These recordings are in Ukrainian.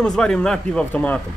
Якщо ми зварюємо напівавтоматом,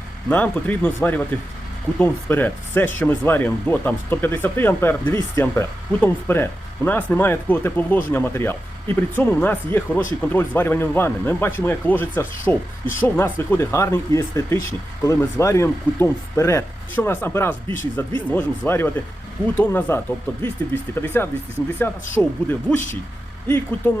нам потрібно зварювати кутом вперед. Все, що ми зварюємо до там 150 ампер, 200 ампер, кутом вперед. У нас немає такого тепловложення матеріалу. І при цьому в нас є хороший контроль зварювальної ванни. Ми бачимо, як ложиться шов. І шов в нас виходить гарний і естетичний, коли ми зварюємо кутом вперед. Якщо у нас ампераж більший за 200, можемо зварювати кутом назад. Тобто 200, 250, 270, шов буде вущий і кутом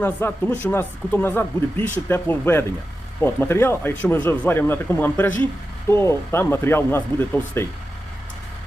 назад, тому що у нас кутом назад буде більше тепловведення. От матеріал, а якщо ми вже зварюємо на такому амперажі, то там матеріал у нас буде товстий.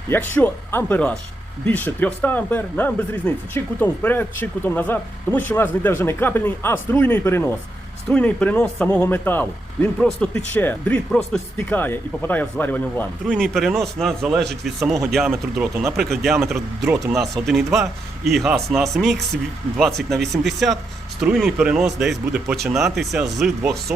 Якщо ампераж більше 300 ампер, нам без різниці, чи кутом вперед, чи кутом назад, тому що у нас йде вже не капельний, а струйний перенос. Струйний перенос самого металу. Він просто тече, дріт просто стікає і попадає в зварювальну ванну. Струйний перенос у нас залежить від самого діаметру дроту. Наприклад, діаметр дроту у нас 1,2 і газ у нас мікс 20 на 80. Струйний перенос десь буде починатися з 200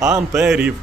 амперів.